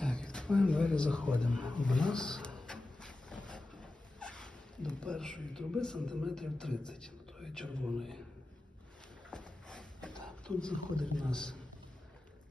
Так, відкриваємо двері, заходимо. У нас до першої труби сантиметрів 30, до тої червоної. Так, тут заходить у нас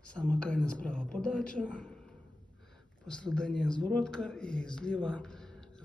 сама крайня справа подача, посередині зворотка і зліва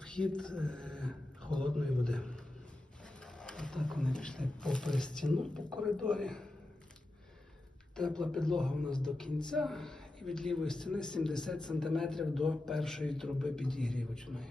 вхід е, холодної води. Отак вони пішли попри стіну по коридорі. Тепла підлога у нас до кінця і від лівої стіни 70 см до першої труби підігрівочної.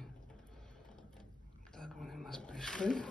Так вони в нас прийшли.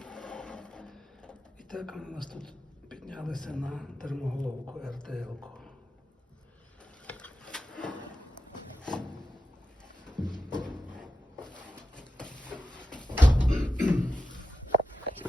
І так вони у нас тут піднялися на термоголовку РТЛ-ку.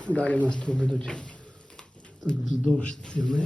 Далі у нас тут будуть вздовж стіни.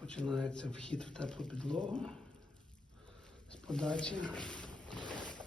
Тут починається вхід в теплу підлогу з подачі.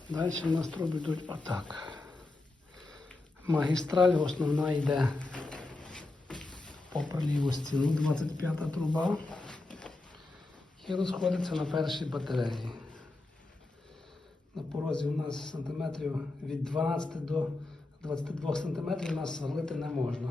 Далі у нас труби йдуть отак. Магістраль основна йде попри ліву стіну, 25 труба. І розходиться на першій батареї. На порозі у нас сантиметрів від 12 до 22 сантиметрів у нас сверлити не можна.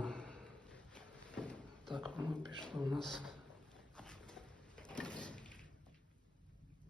Так воно пішло у нас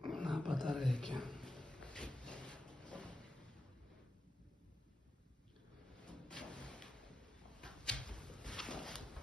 на батарейки.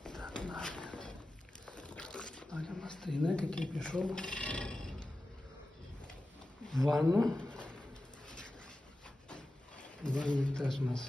Так, далі. Далі у нас трійник, який пішов в ванну. Ванні теж у нас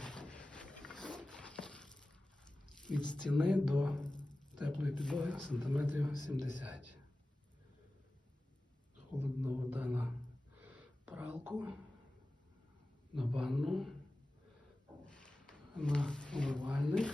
від стіни до теплої підлоги сантиметрів 70. Холодна вода на пралку, на ванну, на умивальник,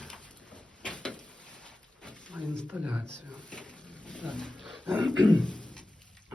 на інсталяцію. Так.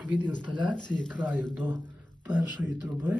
Від інсталяції краю до першої труби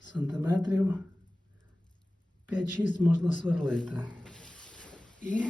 сантиметрів 5-6 можна сверлити. І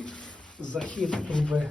захід труби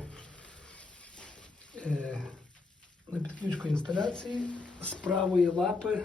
е, на підключку інсталяції з правої лапи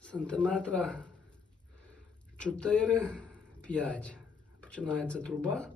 сантиметра 4-5. Починається труба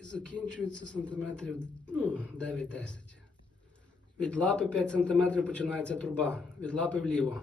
і закінчується сантиметрів ну, 9-10. Від лапи 5 см починається труба, від лапи вліво.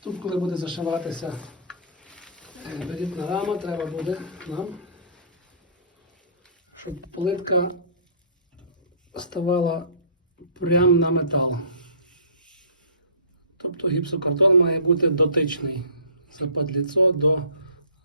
Тут, коли буде зашиватися е, берітна рама, треба буде нам, щоб плитка ставала прямо на метал. Тобто гіпсокартон має бути дотичний западліцо до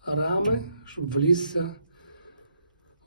рами, щоб влізся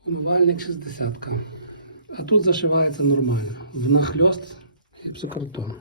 умивальник 60 -ка. А тут зашивається нормально. Внахльост гіпсокартон.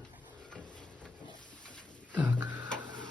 Так,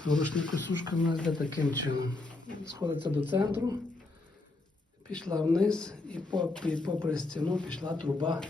рушникосушка в нас йде таким чином. Сходиться до центру, пішла вниз і попри, стіну пішла труба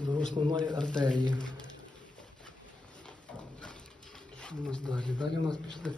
до основної артерії. Що у нас далі? Далі у нас пішли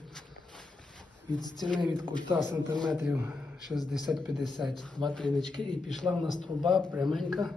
від стіни від кута сантиметрів 60-50 два трійнички і пішла в нас труба пряменька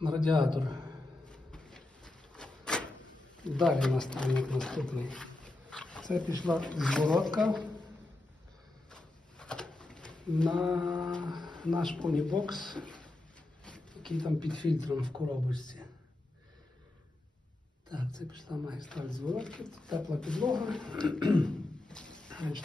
на радіатор. Далі у нас трійник наступний. Це пішла зворотка на наш унібокс, який там під фільтром в коробочці. Так, це пішла магістраль зворотки, тепла підлога.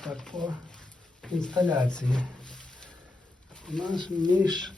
Так, по інсталяції. У нас між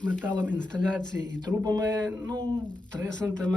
металом інсталяції і трубами ну, 3 см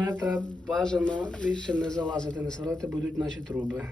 бажано більше не залазити, не сварити будуть наші труби.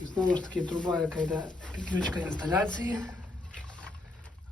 І знову ж таки труба, яка йде підключка інсталяції,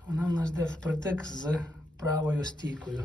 вона в нас йде впритик з правою стійкою.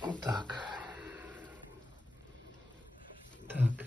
Отак. Так,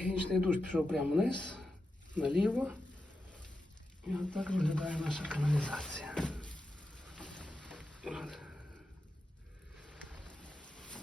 Гінічний душ пішов прямо вниз, наліво. І от так виглядає наша каналізація.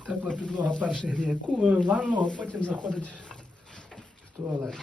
Тепла підлога перший гріє ванну, а потім заходить в туалет.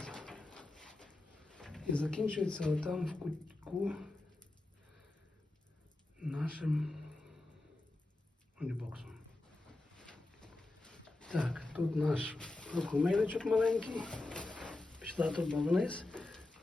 І закінчується отам в кутку нашим унібоксом. Так, тут наш рукомийничок маленький. Пішла труба вниз.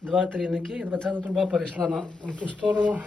Два трійники і 20-та труба перейшла на ту сторону,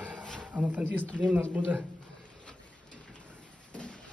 а на тій стороні у нас буде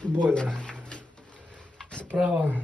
бойлер. Справа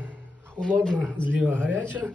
холодна, зліва гаряча.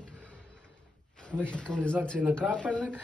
Вихід каналізації на крапельник.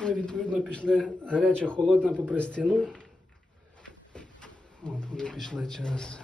Ну і відповідно пішли гаряча, холодна попри стіну. От вони пішли через.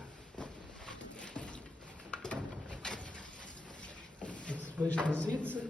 Вийшли звідси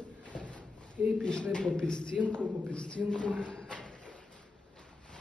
і пішли по підстінку, по підстінку.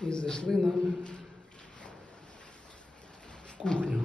І зайшли нам в кухню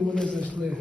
Кухню вони зайшли.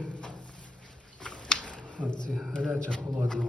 Оці гаряча холодна.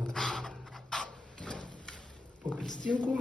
По підстінку.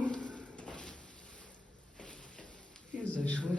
І зайшли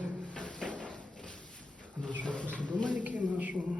нашого посудомийки, нашого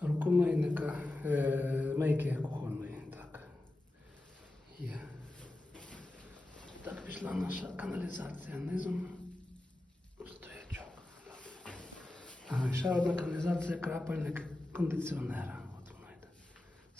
рукомийника, е, мийки кухонної. Так. Є. Так пішла наша каналізація низом. Ще одна каналізація крапельник кондиціонера. От йде.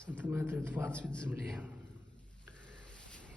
Сантиметрів 20 від землі.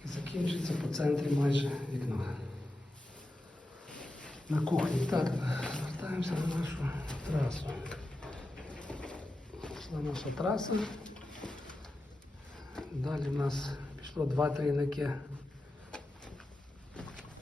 І закінчиться по центрі майже вікно. На кухні. Так, звертаємося на нашу трасу. Пішла наша траса. Далі в нас пішло два трійники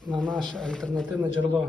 на наше альтернативне джерело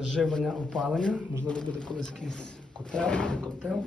живлення опалення. Можливо, буде колись якийсь котел, не котел.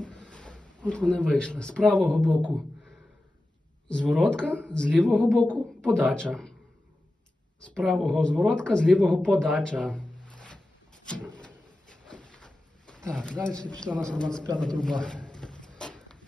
От вони вийшли. З правого боку зворотка, з лівого боку подача. З правого зворотка, з лівого подача. Так, далі пішла наша 25 труба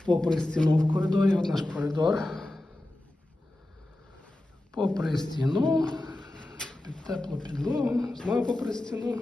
попри стіну в коридорі. От наш коридор. Попри стіну, під теплу підлогу, знову попри стіну.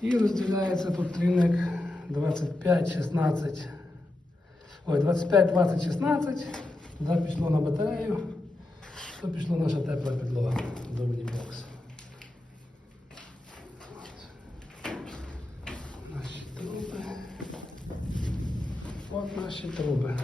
І розділяється тут трійник 25, 16. Ой, 25, 20, 16. Туди пішло на батарею. То пішло наша тепла підлога до бокс. Наші труби. От наші труби.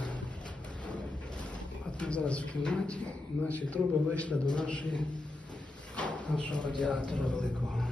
Зараз в кімнаті, наші труби вийшли до нашої, нашого радіатора великого.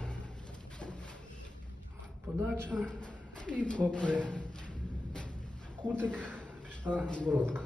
Подача і попри кутик пішла зворотка.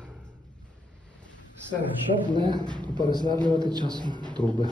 Все, щоб не переслаблювати часом труби.